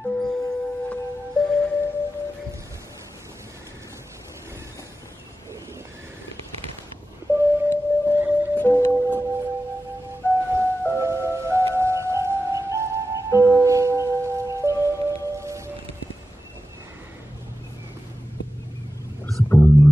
Вспомним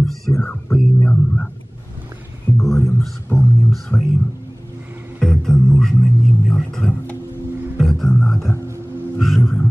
всех поименно. Горем вспомним своим. Это нужно не мертвым. Это надо живым.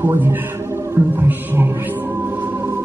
Уходишь, не прощаешься?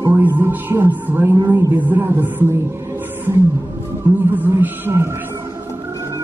Ой, зачем с войны безрадостной, сын, не возвращаешься?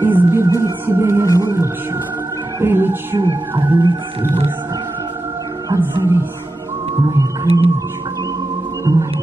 Из беды тебя я выручу, прилечу орлицей быстро. Отзовись, моя крылечко, молит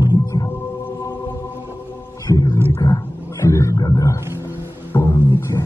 Помните, через века, через года, помните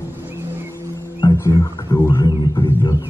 о тех, кто уже не придет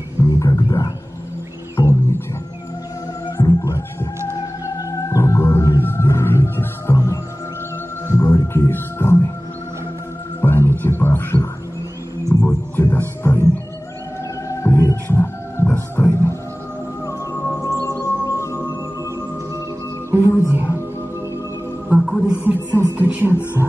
покуда сердца стучатся,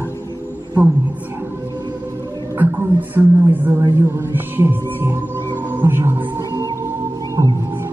помните, какой ценой завоевано счастье, пожалуйста, помните.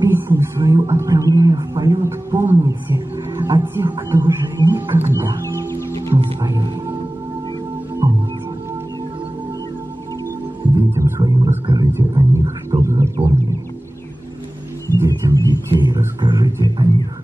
Песню свою отправляя в полет, помните о тех, кто уже никогда не споет. Помните. Детям своим расскажите о них, чтоб запомнили. Детям детей расскажите о них,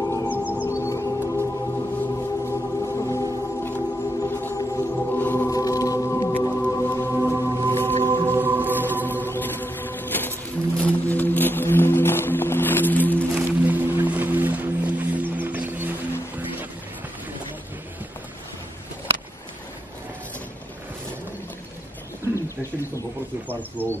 Ešte by som poprosil pár slov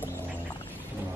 na, na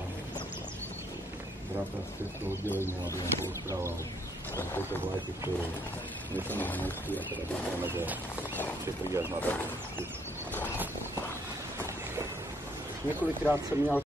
brata z českého oddelenia, aby nám porozprával o tejto vlajke, ktorú neseme na mesti a teda dúfame, že ešte príde až na. Několikrát jsem měl